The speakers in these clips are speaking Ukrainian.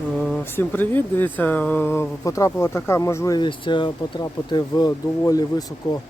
Е, Всім привіт! Дивіться, е, потрапила така можливість е, потрапити в доволі високо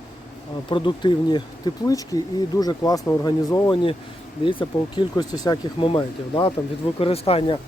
е, теплички і дуже класно організовані. Дивіться, по кількості всяких моментів. Да? Там від використання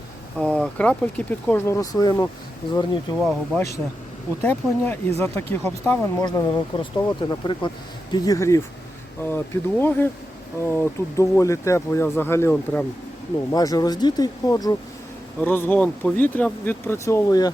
крапельки під кожну рослину. Зверніть увагу, бачите, утеплення і за таких обставин можна використовувати, наприклад, підігрів підлоги. Тут доволі тепло, я взагалі он прям ну, майже роздітий ходжу розгон повітря відпрацьовує.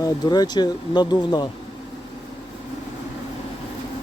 Е, До речі, надувна.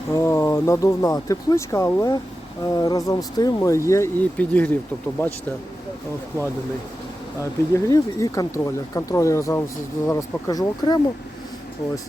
Е, Надувна тепличка, але е, разом з тим є і підігрів. Тобто, бачите, вкладений підігрів і контролер. Контролер зараз покажу окремо. Ось.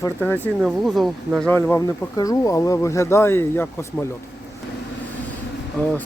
Фертигаційний вузол, на жаль, вам не покажу, але виглядає як космольот.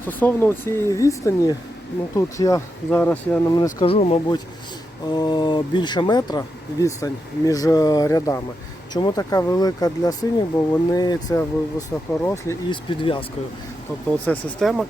Стосовно цієї відстані, ну тут я зараз я не скажу, мабуть, е, більше метра відстань між е, рядами. Чому така велика для синіх? Бо вони це високорослі і з підв'язкою. Тобто оце система,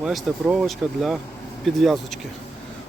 бачите, проволочка для підв'язочки.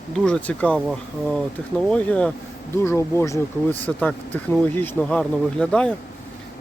Дуже цікава е, технологія, дуже обожнюю, коли все так технологічно гарно виглядає.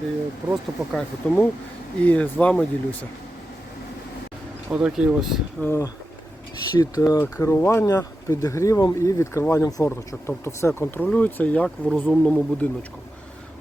І просто по кайфу. Тому і з вами ділюся. Отакий ось щит е, керування підігрівом і відкриванням форточок. Тобто все контролюється як в розумному будиночку.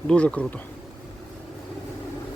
Дуже круто.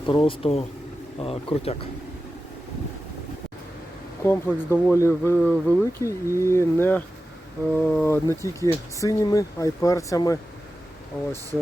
Просто е, крутяк. Комплекс доволі великий і не, е, не тільки синіми, а й перцями. Ось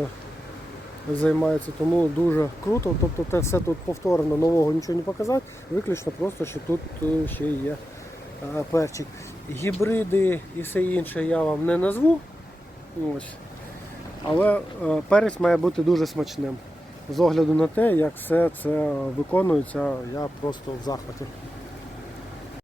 займається, тому дуже круто. Тобто це все тут повторено, нового нічого не показати, виключно просто, що тут ще є перчик. Гібриди і все інше я вам не назву. Ось. Але е, перець має бути дуже смачним. З огляду на те, як все це виконується, я просто в захваті.